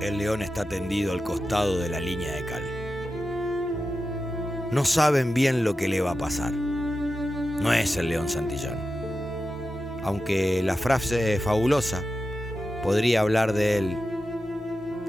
el león está tendido al costado de la línea de cal. No saben bien lo que le va a pasar. No es el león Santillán. Aunque la frase fabulosa, podría hablar de él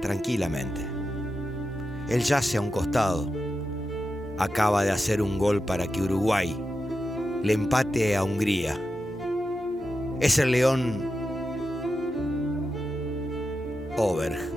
tranquilamente. Él yace a un costado. Acaba de hacer un gol para que Uruguay le empate a Hungría. Es el león Oberg.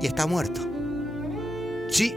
Y está muerto. Sí,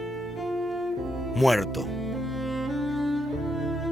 muerto.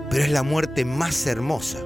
Pero es la muerte más hermosa.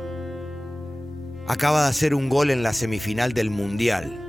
Acaba de hacer un gol en la semifinal del Mundial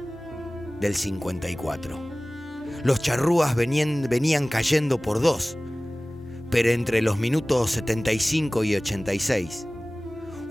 del 54. Los charrúas venían, venían cayendo por dos, pero entre los minutos 75 y 86,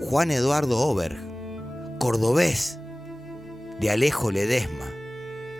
Juan Eduardo Oberg, cordobés de Alejo Ledesma,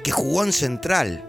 que jugó en Central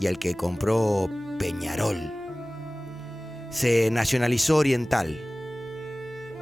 y al que compró Peñarol, se nacionalizó oriental,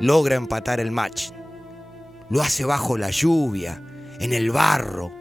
logra empatar el match, lo hace bajo la lluvia, en el barro,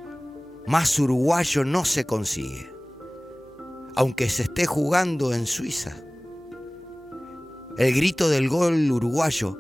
más uruguayo no se consigue, aunque se esté jugando en Suiza. El grito del gol uruguayo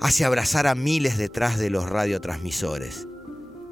hace abrazar a miles detrás de los radiotransmisores,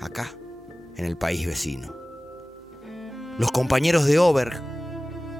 acá, en el país vecino. Los compañeros de Oberg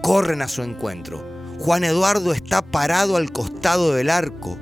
corren a su encuentro. Juan Eduardo está parado al costado del arco,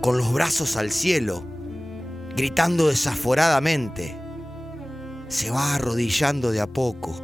con los brazos al cielo, gritando desaforadamente se va arrodillando de a poco.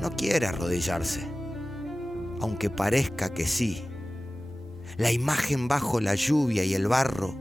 No quiere arrodillarse, aunque parezca que sí. La imagen bajo la lluvia y el barro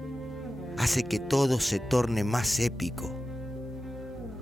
hace que todo se torne más épico.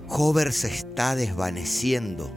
Hover se está desvaneciendo.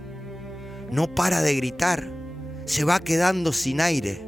No para de gritar, se va quedando sin aire.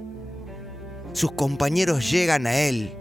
Sus compañeros llegan a él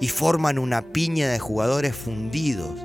y forman una piña de jugadores fundidos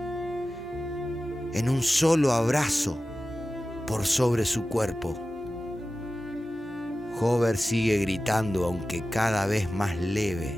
en un solo abrazo por sobre su cuerpo. Hover sigue gritando aunque cada vez más leve.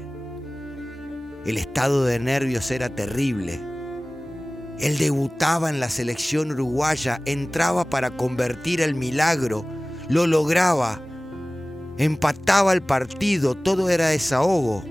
El estado de nervios era terrible. Él debutaba en la selección uruguaya, entraba para convertir el milagro, lo lograba, empataba el partido, todo era desahogo.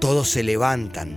Todos se levantan,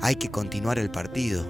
hay que continuar el partido.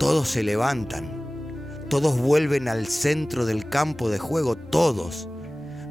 Todos se levantan, todos vuelven al centro del campo de juego, todos,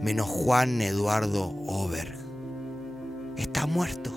menos Juan Eduardo Oberg. Está muerto.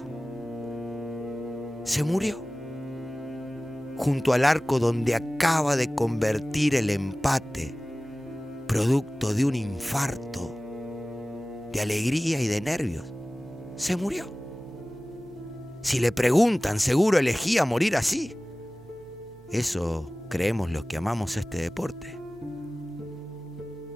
Se murió. Junto al arco donde acaba de convertir el empate, producto de un infarto, de alegría y de nervios. Se murió. Si le preguntan, seguro elegía morir así. Eso creemos los que amamos este deporte.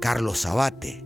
Carlos Abate,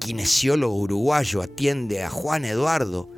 kinesiólogo uruguayo, atiende a Juan Eduardo,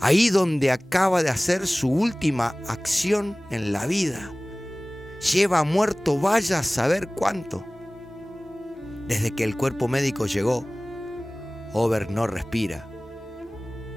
ahí donde acaba de hacer su última acción en la vida. Lleva muerto vaya a saber cuánto. Desde que el cuerpo médico llegó, Over no respira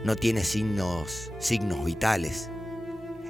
no tiene signos, signos vitales.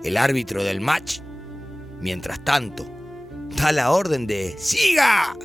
El árbitro del match, mientras tanto, da la orden de ¡Siga!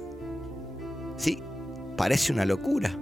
Sí, parece una locura.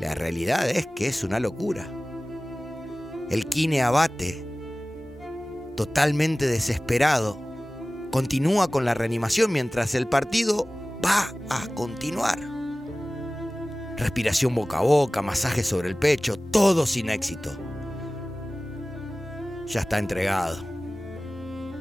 La realidad es que es una locura. El Kine Abate, totalmente desesperado, continúa con la reanimación mientras el partido va a continuar. Respiración boca a boca, masaje sobre el pecho, todo sin éxito. Ya está entregado.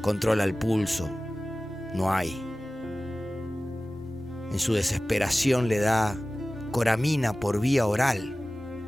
Controla el pulso. No hay. En su desesperación le da coramina por vía oral.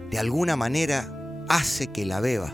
De alguna manera hace que la beba.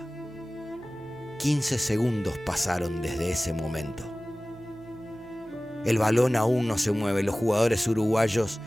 15 segundos pasaron desde ese momento. El balón aún no se mueve. Los jugadores uruguayos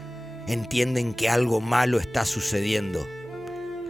entienden que algo malo está sucediendo.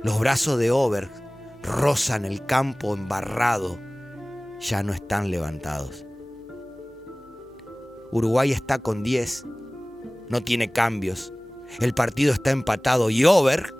Los brazos de Over rozan el campo embarrado, ya no están levantados. Uruguay está con 10, no tiene cambios, el partido está empatado y Over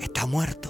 está muerto.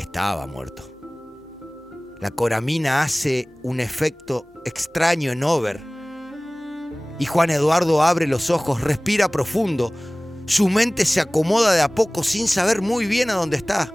Estaba muerto. La coramina hace un efecto extraño en Over, Y Juan Eduardo abre los ojos, respira profundo. Su mente se acomoda de a poco sin saber muy bien a dónde está.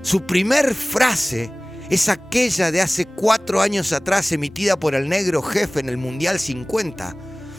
Su primer frase es aquella de hace cuatro años atrás emitida por el negro jefe en el Mundial 50.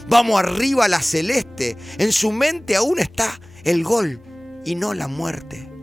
Vamos arriba a la celeste. En su mente aún está el gol y no la muerte.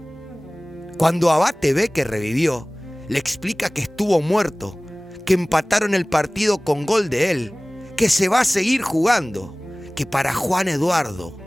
Cuando Abate ve que revivió, le explica que estuvo muerto, que empataron el partido con gol de él que se va a seguir jugando, que para Juan Eduardo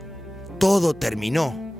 todo terminó,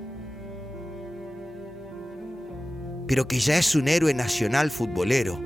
pero que ya es un héroe nacional futbolero.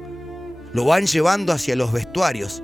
Lo van llevando hacia los vestuarios.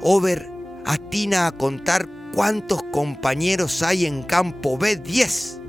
Over atina a contar cuántos compañeros hay en campo B10,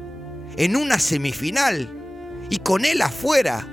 en una semifinal, y con él afuera.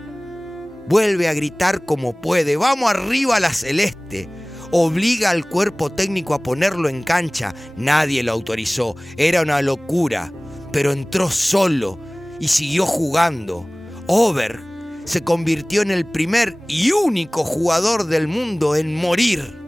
Vuelve a gritar como puede, vamos arriba a la celeste obliga al cuerpo técnico a ponerlo en cancha. Nadie lo autorizó, era una locura, pero entró solo y siguió jugando. Over se convirtió en el primer y único jugador del mundo en morir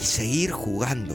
y seguir jugando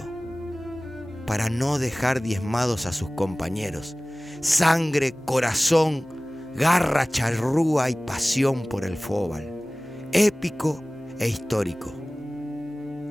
para no dejar diezmados a sus compañeros. Sangre, corazón, garra, charrúa y pasión por el fútbol. Épico e histórico.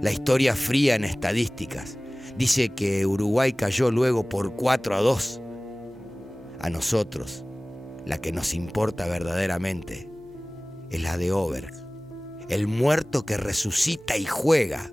La historia fría en estadísticas dice que Uruguay cayó luego por 4 a 2. A nosotros, la que nos importa verdaderamente es la de Oberg, el muerto que resucita y juega,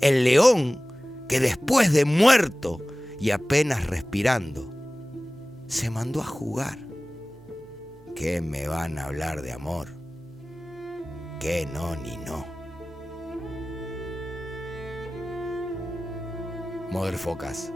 el león que después de muerto y apenas respirando, se mandó a jugar. ¿Qué me van a hablar de amor? ¿Qué no ni no? Focas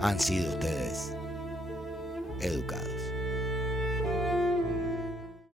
han sido ustedes educados.